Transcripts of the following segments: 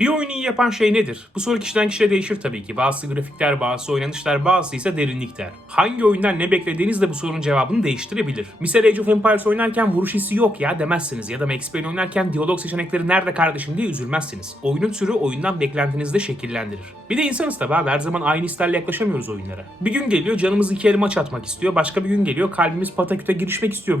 Bir oyunu iyi yapan şey nedir? Bu soru kişiden kişiye değişir tabii ki. Bazısı grafikler, bazısı oynanışlar, bazısı ise derinlikler. Hangi oyundan ne beklediğiniz de bu sorunun cevabını değiştirebilir. Misal Age of Empires oynarken vuruş hissi yok ya demezsiniz ya da Max Payne oynarken diyalog seçenekleri nerede kardeşim diye üzülmezsiniz. Oyunun türü oyundan beklentinizi de şekillendirir. Bir de insanız tabii abi her zaman aynı hislerle yaklaşamıyoruz oyunlara. Bir gün geliyor canımız iki el maç atmak istiyor, başka bir gün geliyor kalbimiz pataküte girişmek istiyor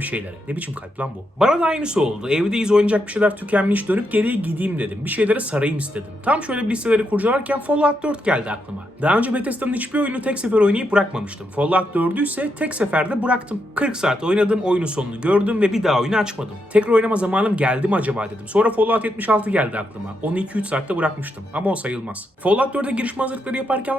bir şeylere. Ne biçim kalp lan bu? Bana da aynısı oldu. Evdeyiz oynayacak bir şeyler tükenmiş dönüp geriye gideyim dedim. Bir şeylere sarayım istedim. Tam şöyle listeleri kurcalarken Fallout 4 geldi aklıma. Daha önce Bethesda'nın hiçbir oyunu tek sefer oynayıp bırakmamıştım. Fallout 4'ü ise tek seferde bıraktım. 40 saat oynadım, oyunun sonunu gördüm ve bir daha oyunu açmadım. Tekrar oynama zamanım geldi mi acaba dedim. Sonra Fallout 76 geldi aklıma. Onu 2-3 saatte bırakmıştım ama o sayılmaz. Fallout 4'e girişme hazırlıkları yaparken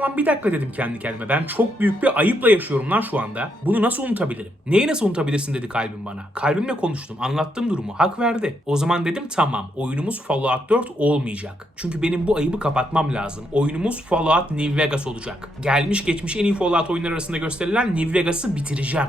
lan bir dakika dedim kendi kendime. Ben çok büyük bir ayıpla yaşıyorum lan şu anda. Bunu nasıl unutabilirim? Neyi nasıl unutabilirsin dedi kalbim bana. Kalbimle konuştum, anlattım durumu. Hak verdi. O zaman dedim tamam oyunumuz Fallout 4 olmayacak. Çünkü benim bu ayıbı kapatmam lazım. Oyunumuz Fallout New Vegas olacak. Gelmiş geçmiş en iyi Fallout oyunları arasında gösterilen New Vegas'ı bitireceğim.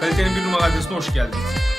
Kalitenin bir numaralı adresine hoş geldiniz.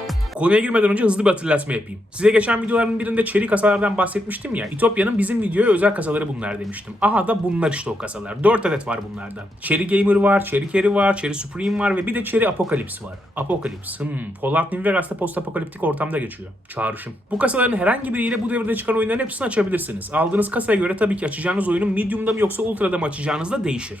Konuya girmeden önce hızlı bir hatırlatma yapayım. Size geçen videoların birinde çelik kasalardan bahsetmiştim ya. İtopya'nın bizim videoya özel kasaları bunlar demiştim. Aha da bunlar işte o kasalar. 4 adet var bunlardan. Cherry Gamer var, Cherry Carry var, Cherry Supreme var ve bir de Cherry Apocalypse var. Apocalypse. Hmm. Fallout New Vegas'ta post apokaliptik ortamda geçiyor. Çağrışım. Bu kasaların herhangi biriyle bu devirde çıkan oyunların hepsini açabilirsiniz. Aldığınız kasaya göre tabii ki açacağınız oyunun medium'da mı yoksa ultra'da mı açacağınız da değişir.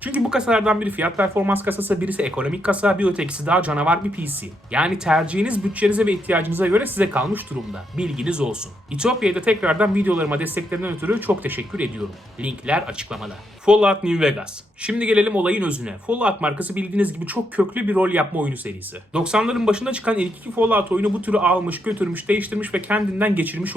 Çünkü bu kasalardan biri fiyat performans kasası, birisi ekonomik kasa, bir ötekisi daha canavar bir PC. Yani tercihiniz bütçenize ve ihtiyacınıza göre size kalmış durumda. Bilginiz olsun. İtopya'ya da tekrardan videolarıma desteklerinden ötürü çok teşekkür ediyorum. Linkler açıklamada. Fallout New Vegas. Şimdi gelelim olayın özüne. Fallout markası bildiğiniz gibi çok köklü bir rol yapma oyunu serisi. 90'ların başında çıkan ilk iki Fallout oyunu bu türü almış, götürmüş, değiştirmiş ve kendinden geçirmiş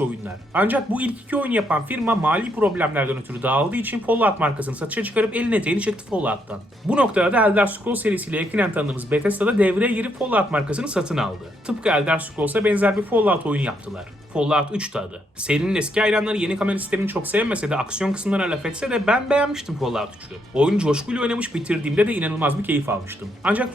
oyunlar. Ancak bu ilk iki oyunu yapan firma mali problemlerden ötürü dağıldığı için Fallout markasını satışa çıkarıp eline eteğini çekti Fallout'tan. Bu noktada da Elder Scrolls serisiyle yakinen tanıdığımız Bethesda'da devreye girip Fallout markasını satın aldı. Tıpkı Elder Scrolls'a benzer bir Fallout oyunu yaptılar. Fallout 3'tü adı. Serinin eski hayranları yeni kamera sistemini çok sevmese de aksiyon kısımlarına laf etse de ben beğenmiştim Fallout 3'ü. Oyunu coşkuyla oynamış bitirdiğimde de inanılmaz bir keyif almıştım. Ancak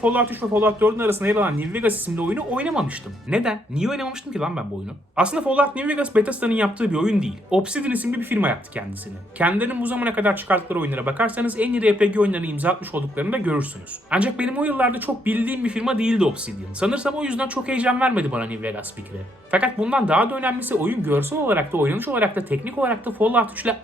Fallout 3 ve Fallout 4'ün arasında yer alan New Vegas isimli oyunu oynamamıştım. Neden? Niye oynamamıştım ki lan ben bu oyunu? Aslında Fallout New Vegas Bethesda'nın yaptığı bir oyun değil. Obsidian isimli bir firma yaptı kendisini. Kendilerinin bu zamana kadar çıkarttıkları oyunlara bakarsanız en iyi RPG oyunlarını imza atmış olduklarını da görürsünüz. Ancak benim o yıllarda çok bildiğim bir firma değildi Obsidian. Sanırsam o yüzden çok heyecan vermedi bana New Vegas fikri. Fakat bundan daha da önemlisi oyun görsel olarak da oynanış olarak da teknik olarak da Fallout 3 ile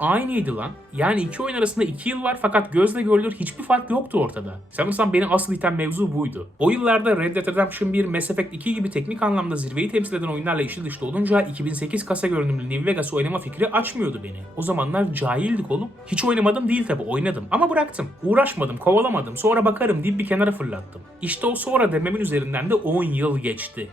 aynıydı lan. Yani iki oyun arasında 2 yıl var fakat gözle görülür hiçbir fark yoktu ortada. Sanırsam beni asıl iten mevzu buydu. O yıllarda Red Dead Redemption 1, Mass Effect 2 gibi teknik anlamda zirveyi temsil eden oyunlarla işi dışta olunca 2008 kasa görünümlü New Vegas'ı oynama fikri açmıyordu beni. O zamanlar cahildik oğlum. Hiç oynamadım değil tabi oynadım ama bıraktım. Uğraşmadım, kovalamadım, sonra bakarım deyip bir kenara fırlattım. İşte o sonra dememin üzerinden de 10 yıl geçti.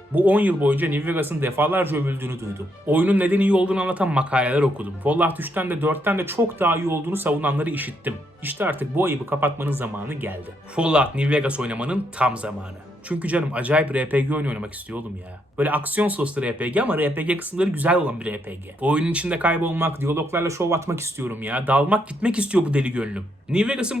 Bu 10 yıl boyunca New Vegas'ın defalarca övüldüğünü duydum. Oyunun neden iyi olduğunu anlatan makaleler okudum. Fallout 3'ten de 4'ten de çok daha iyi olduğunu savunanları işittim. İşte artık bu ayıbı kapatmanın zamanı geldi. Fallout New Vegas oynamanın tam zamanı. Çünkü canım acayip RPG oyunu oynamak istiyor oğlum ya. Böyle aksiyon soslu RPG ama RPG kısımları güzel olan bir RPG. Oyunun içinde kaybolmak, diyaloglarla şov atmak istiyorum ya. Dalmak gitmek istiyor bu deli gönlüm. New Vegas'ın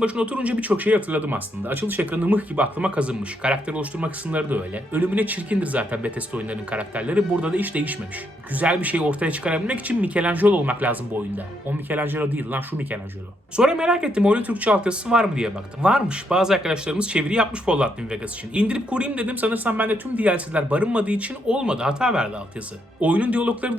başına oturunca birçok şey hatırladım aslında. Açılış ekranı mıh gibi aklıma kazınmış. Karakter oluşturma kısımları da öyle. Ölümüne çirkindir zaten Bethesda oyunlarının karakterleri. Burada da hiç değişmemiş. Güzel bir şey ortaya çıkarabilmek için Michelangelo olmak lazım bu oyunda. O Michelangelo değil lan şu Michelangelo. Sonra merak ettim oyunun Türkçe altyazısı var mı diye baktım. Varmış. Bazı arkadaşlarımız çeviri yapmış Fallout New Vegas için. İndirip kurayım dedim. Sanırsam bende tüm DLC'ler barınmadığı için olmadı. Hata verdi altyazı. Oyunun diyalogları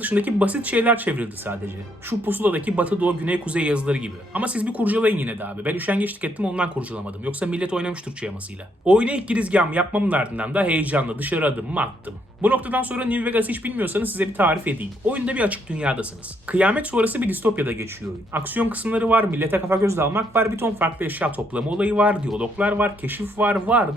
dışındaki basit şeyler çevrildi sadece. Şu pusuladaki batı doğu güney kuzey yazıları gibi. Ama siz bir kurcalayın yine de abi. Ben üşengeçlik ettim ondan kurcalamadım. Yoksa millet oynamış Türkçe yamasıyla. Oyuna ilk girizgahımı yapmamın ardından da heyecanla dışarı adımımı attım. Bu noktadan sonra New Vegas'ı hiç bilmiyorsanız size bir tarif edeyim. Oyunda bir açık dünyadasınız. Kıyamet sonrası bir distopyada geçiyor oyun. Aksiyon kısımları var, millete kafa göz dalmak var, bir ton farklı eşya toplama olayı var, diyaloglar var, keşif var, var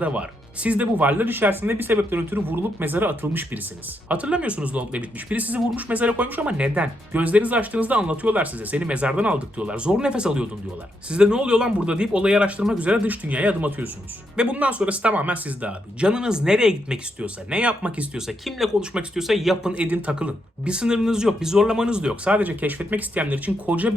da var. Siz de bu varlar içerisinde bir sebepten ötürü vurulup mezara atılmış birisiniz. Hatırlamıyorsunuz ne ne bitmiş. Biri sizi vurmuş mezara koymuş ama neden? Gözlerinizi açtığınızda anlatıyorlar size. Seni mezardan aldık diyorlar. Zor nefes alıyordun diyorlar. Siz de ne oluyor lan burada deyip olayı araştırmak üzere dış dünyaya adım atıyorsunuz. Ve bundan sonrası tamamen sizde abi. Canınız nereye gitmek istiyorsa, ne yapmak istiyorsa, kimle konuşmak istiyorsa yapın, edin, takılın. Bir sınırınız yok, bir zorlamanız da yok. Sadece keşfetmek isteyenler için koca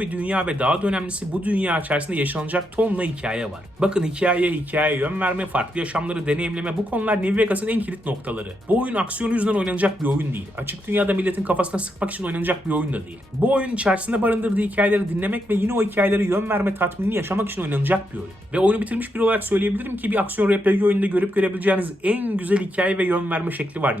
bir dünya ve daha da önemlisi bu dünya içerisinde yaşanacak tonla hikaye var. Bakın hikayeye hikayeye yön verme, farklı yaşamları deneyimleme deneyimleme bu konular New Vegas'ın en kilit noktaları. Bu oyun aksiyon yüzünden oynanacak bir oyun değil. Açık dünyada milletin kafasına sıkmak için oynanacak bir oyun da değil. Bu oyun içerisinde barındırdığı hikayeleri dinlemek ve yine o hikayelere yön verme tatminini yaşamak için oynanacak bir oyun. Ve oyunu bitirmiş biri olarak söyleyebilirim ki bir aksiyon RPG oyununda görüp görebileceğiniz en güzel hikaye ve yön verme şekli var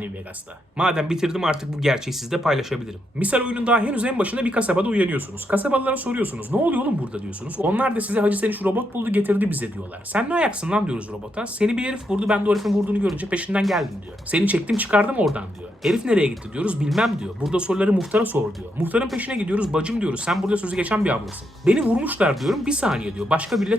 New Vegas'ta. Madem bitirdim artık bu gerçeği sizle paylaşabilirim. Misal oyunun daha henüz en başında bir kasabada uyanıyorsunuz. Kasabalılara soruyorsunuz. Ne oluyor oğlum burada diyorsunuz. Onlar da size hacı seni şu robot buldu getirdi bize diyorlar. Sen ne ayaksın lan diyoruz robota. Seni bir herif vurdu ben de o herifin vurduğunu görünce peşinden geldim diyor. Seni çektim çıkardım oradan diyor. Herif nereye gitti diyoruz bilmem diyor. Burada soruları muhtara sor diyor. Muhtarın peşine gidiyoruz bacım diyoruz. Sen burada sözü geçen bir ablasın. Beni vurmuşlar diyorum bir saniye diyor. Başka biriyle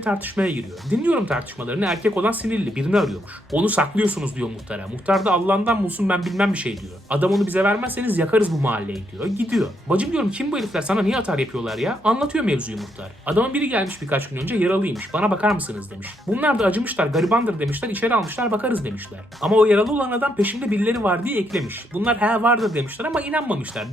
tartışmaya giriyor. Dinliyorum tartışmalarını erkek olan sinirli birini arıyormuş. Onu saklıyorsunuz diyor muhtara. Muhtar da Allah'ından bulsun ben bilmem bir şey diyor. Adam onu bize vermezseniz yakarız bu mahalleyi diyor. Gidiyor. Bacım diyorum kim bu herifler sana niye atar yapıyorlar ya? Anlatıyor mevzuyu muhtar. Adamın biri gelmiş birkaç gün önce yaralıymış. Bana bakar mısınız demiş. Bunlar da acımışlar garibandır demişler. içeri almışlar bakarız demişler. Ama o yaralı olan adam peşinde birileri var diye eklemiş. Bunlar he vardır demişler ama inanmamışlar.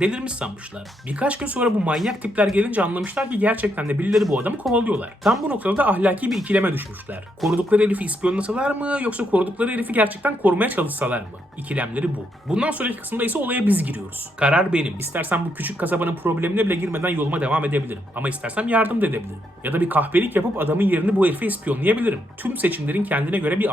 Delirmiş sanmışlar. Birkaç gün sonra bu manyak tipler gelince anlamışlar ki gerçekten de birileri bu adamı kovalıyorlar. Tam bu noktada da ahlaki bir ikileme düşmüşler. Korudukları herifi ispiyonlasalar mı yoksa korudukları herifi gerçekten korumaya çalışsalar mı? İkilemleri bu. Bundan sonraki kısımda ise olaya biz giriyoruz. Karar benim. İstersen bu küçük kasabanın problemine bile girmeden yoluma devam edebilirim. Ama istersem yardım da edebilirim. Ya da bir kahpelik yapıp adamın yerini bu herife ispiyonlayabilirim. Tüm seçimlerin kendine göre bir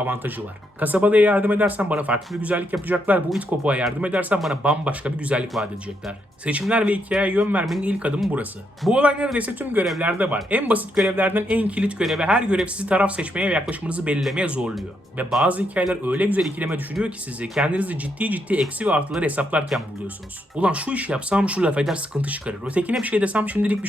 avantajı var. Kasabalıya yardım edersen bana farklı bir güzellik yapacaklar. Bu it kopuğa yardım edersen bana bambaşka bir güzellik vaat edecekler. Seçimler ve hikayeye yön vermenin ilk adımı burası. Bu olay neredeyse tüm görevlerde var. En basit görevlerden en kilit göreve her görev sizi taraf seçmeye ve yaklaşımınızı belirlemeye zorluyor. Ve bazı hikayeler öyle güzel ikileme düşünüyor ki sizi kendinizi ciddi ciddi eksi ve artıları hesaplarken buluyorsunuz. Ulan şu işi yapsam şu laf eder sıkıntı çıkarır. Ötekine bir şey desem şimdilik bir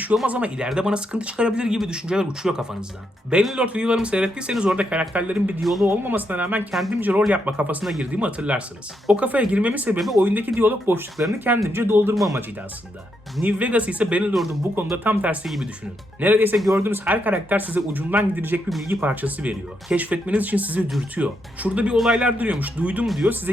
şey olmaz ama ileride bana sıkıntı çıkarabilir gibi düşünceler uçuyor kafanızdan. Bannerlord videolarımı seyrettiyseniz orada karakterlerin bir diyaloğu olmamasına rağmen kendimce rol yapma kafasına girdiğimi hatırlarsınız. O kafaya girmemin sebebi oyundaki diyalog boşluklarını kendimce doldurma amacıydı aslında. New Vegas ise Bannerlord'un bu konuda tam tersi gibi düşünün. Neredeyse gördüğünüz her karakter size ucundan gidirecek bir bilgi parçası veriyor. Keşfetmeniz için sizi dürtüyor. Şurada bir olaylar duruyormuş duydum diyor size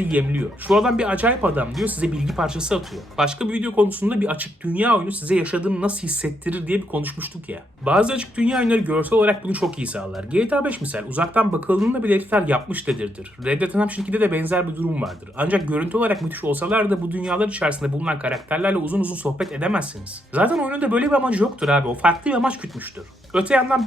yemliyor. Şu adam bir acayip adam diyor size bilgi parçası atıyor. Başka bir video konusunda bir açık dünya oyunu size yaşadığını nasıl hissettirir diye bir konuşmuştuk ya. Bazı açık dünya oyunları görsel olarak bunu çok iyi sağlar. GTA 5 misal uzaktan bakıldığında bile herifler yapmış dedirtir. Red Dead Redemption 2'de de benzer bir durum vardır. Ancak görüntü olarak müthiş olsalar da bu dünyalar içerisinde bulunan karakterlerle uzun uzun sohbet edemezsiniz. Zaten oyunun böyle bir amacı yoktur abi. O farklı bir amaç gütmüştür. Öte yandan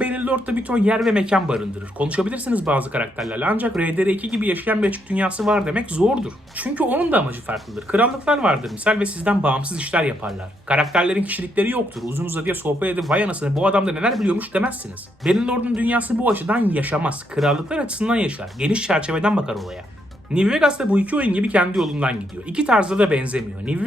Bannerlord'da bir ton yer ve mekan barındırır. Konuşabilirsiniz bazı karakterlerle ancak RDR2 gibi yaşayan bir açık dünyası var demek zordur. Çünkü onun da amacı farklıdır. Krallıklar vardır misal ve sizden bağımsız işler yaparlar. Karakterlerin kişilikleri yoktur. Uzun uzadıya sohbet edip vay anasını bu adam da neler biliyormuş demezsiniz. Bannerlord'un dünyası bu açıdan yaşamaz. Krallıklar açısından yaşar. Geniş çerçeveden bakar olaya. New Vegas da bu iki oyun gibi kendi yolundan gidiyor. İki tarzda da benzemiyor. New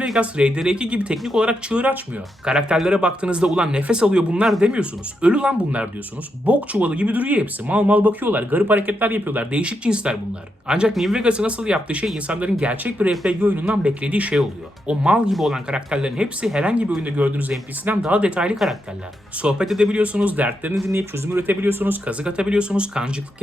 Vegas RDR2 gibi teknik olarak çığır açmıyor. Karakterlere baktığınızda ulan nefes alıyor bunlar demiyorsunuz. Ölü lan bunlar diyorsunuz. Bok çuvalı gibi duruyor hepsi. Mal mal bakıyorlar. Garip hareketler yapıyorlar. Değişik cinsler bunlar. Ancak New Vegas'ı nasıl yaptığı şey insanların gerçek bir RPG oyunundan beklediği şey oluyor. O mal gibi olan karakterlerin hepsi herhangi bir oyunda gördüğünüz NPC'den daha detaylı karakterler. Sohbet edebiliyorsunuz, dertlerini dinleyip çözüm üretebiliyorsunuz, kazık atabiliyorsunuz, kancıklık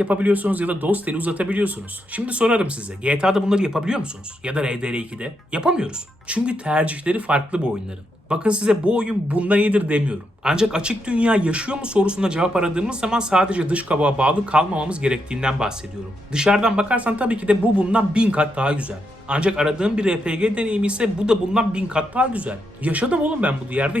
yapabiliyorsunuz ya da dost eli uzatabiliyorsunuz. Şimdi sorarım size. GTA'da bunları yapabiliyor musunuz? Ya da RDR2'de? Yapamıyoruz. Çünkü tercihleri farklı bu oyunların. Bakın size bu oyun bundan iyidir demiyorum. Ancak açık dünya yaşıyor mu sorusuna cevap aradığımız zaman sadece dış kabuğa bağlı kalmamamız gerektiğinden bahsediyorum. Dışarıdan bakarsan tabii ki de bu bundan bin kat daha güzel. Ancak aradığım bir RPG deneyimi ise bu da bundan bin kat daha güzel. Yaşadım oğlum ben bu yerde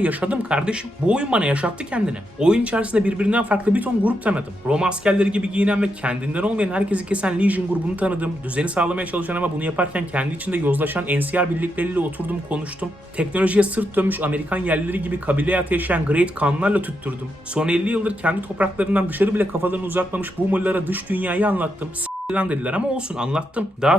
yaşadım kardeşim. Bu oyun bana yaşattı kendine. Oyun içerisinde birbirinden farklı bir ton grup tanıdım. Roma askerleri gibi giyinen ve kendinden olmayan herkesi kesen Legion grubunu tanıdım. Düzeni sağlamaya çalışan ama bunu yaparken kendi içinde yozlaşan NCR birlikleriyle oturdum konuştum. Teknolojiye sırt dönmüş Amerikan yerlileri gibi kabile hayatı yaşayan Great Khan'larla tüttürdüm. Son 50 yıldır kendi topraklarından dışarı bile kafalarını uzatmamış boomerlara dış dünyayı anlattım lan dediler ama olsun anlattım. Daha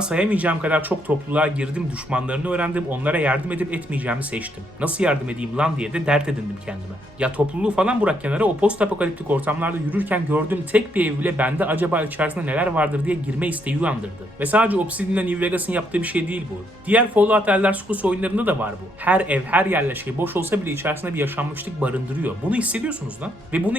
sayamayacağım kadar çok topluluğa girdim, düşmanlarını öğrendim, onlara yardım edip etmeyeceğimi seçtim. Nasıl yardım edeyim lan diye de dert edindim kendime. Ya topluluğu falan bırak kenara o post apokaliptik ortamlarda yürürken gördüğüm tek bir ev bile bende acaba içerisinde neler vardır diye girme isteği uyandırdı. Ve sadece Obsidian'la New Vegas'ın yaptığı bir şey değil bu. Diğer Fallout Elder Scrolls oyunlarında da var bu. Her ev, her yerleşke boş olsa bile içerisinde bir yaşanmışlık barındırıyor. Bunu hissediyorsunuz lan. Ve bunu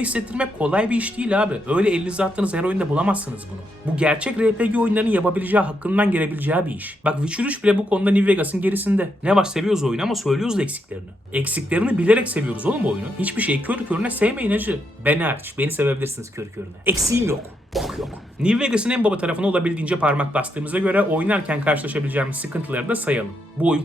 hissettirmek kolay bir iş değil abi. Öyle elinize attığınız her oyunda bulamazsınız bunu. Bu gerçek RPG oyunlarının yapabileceği, hakkından gelebileceği bir iş. Bak Witcher 3 bile bu konuda New Vegas'ın gerisinde. Ne var seviyoruz oyunu ama söylüyoruz da eksiklerini. Eksiklerini bilerek seviyoruz oğlum oyunu. Hiçbir şeyi körü körüne sevmeyin acı. Beni hariç. Beni sevebilirsiniz körü körüne. Eksiğim yok. Bok yok. New Vegas'ın en baba tarafına olabildiğince parmak bastığımıza göre oynarken karşılaşabileceğimiz sıkıntıları da sayalım. Bu oyun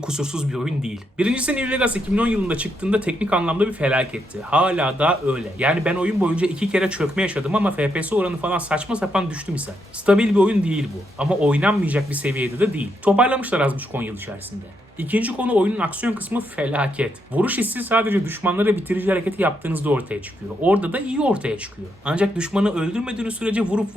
kusursuz bir oyun değil. Birincisi New Vegas 2010 yılında çıktığında teknik anlamda bir felaketti. Hala da öyle. Yani ben oyun boyunca iki kere çökme yaşadım ama FPS oranı falan saçma sapan düştü misal. Stabil bir oyun değil bu. Ama oynanmayacak bir seviyede de değil. Toparlamışlar az buçuk 10 yıl içerisinde. İkinci konu oyunun aksiyon kısmı felaket. Vuruş hissi sadece düşmanlara bitirici hareketi yaptığınızda ortaya çıkıyor. Orada da iyi ortaya çıkıyor. Ancak düşmanı öldürmediğiniz sürece vurup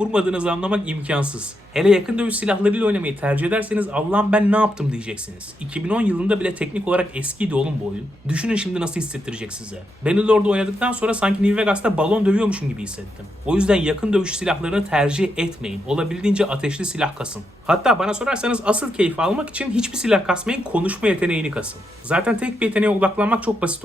vurmadığınızı anlamak imkansız. Hele yakın dövüş silahlarıyla oynamayı tercih ederseniz Allah'ım ben ne yaptım diyeceksiniz. 2010 yılında bile teknik olarak eskiydi oğlum bu oyun. Düşünün şimdi nasıl hissettirecek size. Bannerlord'da oynadıktan sonra sanki New Vegas'ta balon dövüyormuşum gibi hissettim. O yüzden yakın dövüş silahlarını tercih etmeyin. Olabildiğince ateşli silah kasın. Hatta bana sorarsanız asıl keyif almak için hiçbir silah kasmayın, konuşma yeteneğini kasın. Zaten tek bir yeteneğe odaklanmak çok basit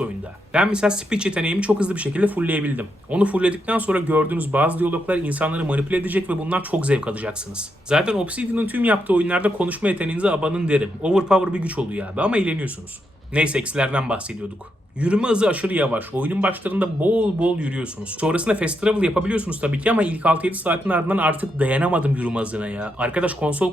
oyunda. Ben mesela speech yeteneğimi çok hızlı bir şekilde fullleyebildim. Onu fullledikten sonra gördüğünüz bazı diyaloglar insanları manipüle edecek ve bundan çok zevk alacaksınız. Zaten Obsidian'ın tüm yaptığı oyunlarda konuşma yeteneğinize abanın derim. Overpower bir güç oluyor abi ama eğleniyorsunuz. Neyse eksilerden bahsediyorduk. Yürüme hızı aşırı yavaş. Oyunun başlarında bol bol yürüyorsunuz. Sonrasında fast travel yapabiliyorsunuz tabii ki ama ilk 6-7 saatin ardından artık dayanamadım yürüme hızına ya. Arkadaş konsol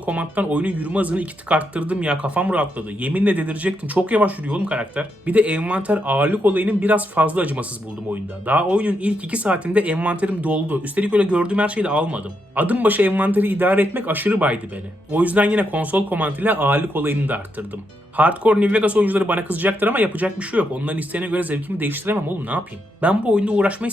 komanddan oyunun yürüme hızını iki tık arttırdım ya. Kafam rahatladı. Yeminle delirecektim. Çok yavaş yürüyor oğlum karakter. Bir de envanter ağırlık olayının biraz fazla acımasız buldum oyunda. Daha oyunun ilk 2 saatinde envanterim doldu. Üstelik öyle gördüğüm her şeyi de almadım. Adım başı envanteri idare etmek aşırı baydı beni. O yüzden yine konsol komand ile ağırlık olayını da arttırdım. Hardcore New Vegas oyuncuları bana kızacaktır ama yapacak bir şey yok. Onların isteğine göre zevkimi değiştiremem oğlum ne yapayım? Ben bu oyunda uğraşmayı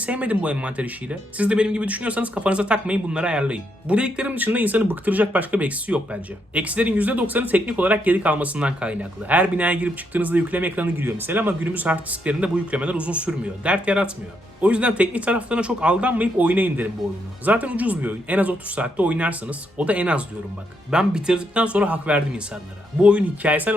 sevmedim bu envanter işiyle. Siz de benim gibi düşünüyorsanız kafanıza takmayın bunları ayarlayın. Bu dediklerim dışında insanı bıktıracak başka bir eksisi yok bence. Eksilerin %90'ı teknik olarak geri kalmasından kaynaklı. Her binaya girip çıktığınızda yükleme ekranı giriyor mesela ama günümüz hard disklerinde bu yüklemeler uzun sürmüyor. Dert yaratmıyor. O yüzden teknik taraflarına çok aldanmayıp oynayın derim bu oyunu. Zaten ucuz bir oyun. En az 30 saatte oynarsınız. O da en az diyorum bak. Ben bitirdikten sonra hak verdim insanlara. Bu oyun hikayesel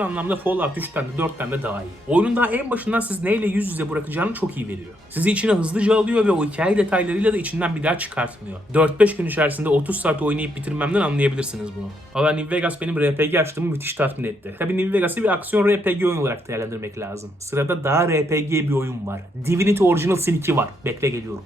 anlamda Fallout 3'ten de 4'ten de daha iyi. Oyunun daha en başından siz neyle yüz yüze bırakacağını çok iyi veriyor. Sizi içine hızlıca alıyor ve o hikaye detaylarıyla da içinden bir daha çıkartmıyor. 4-5 gün içerisinde 30 saat oynayıp bitirmemden anlayabilirsiniz bunu. Valla New Vegas benim RPG açtığımı müthiş tatmin etti. Tabi New Vegas'ı bir aksiyon RPG oyun olarak değerlendirmek lazım. Sırada daha RPG bir oyun var. Divinity Original Sin 2 var. Bekle geliyorum.